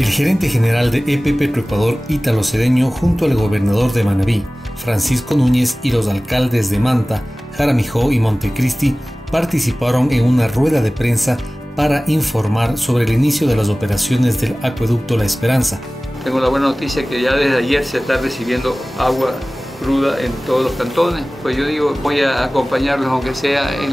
El gerente general de EP Petroecuador Ítalo Cedeño junto al gobernador de Manabí, Francisco Núñez y los alcaldes de Manta, Jaramijó y Montecristi participaron en una rueda de prensa para informar sobre el inicio de las operaciones del acueducto La Esperanza. Tengo la buena noticia que ya desde ayer se está recibiendo agua cruda en todos los cantones, pues yo digo, voy a acompañarlos aunque sea en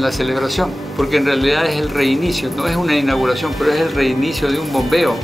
la celebración, porque en realidad es el reinicio, no es una inauguración, pero es el reinicio de un bombeo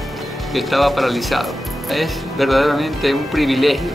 estaba paralizado. Es verdaderamente un privilegio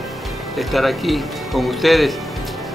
estar aquí con ustedes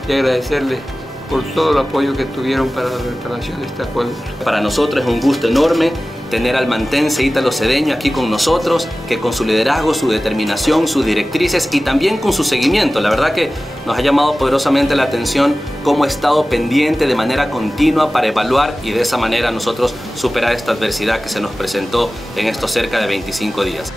y agradecerles por todo el apoyo que tuvieron para la reparación de este acueducto. Para nosotros es un gusto enorme tener al mantense Ítalo Cedeño aquí con nosotros, que con su liderazgo, su determinación, sus directrices y también con su seguimiento, la verdad que nos ha llamado poderosamente la atención cómo ha estado pendiente de manera continua para evaluar y de esa manera nosotros superar esta adversidad que se nos presentó en estos cerca de 25 días.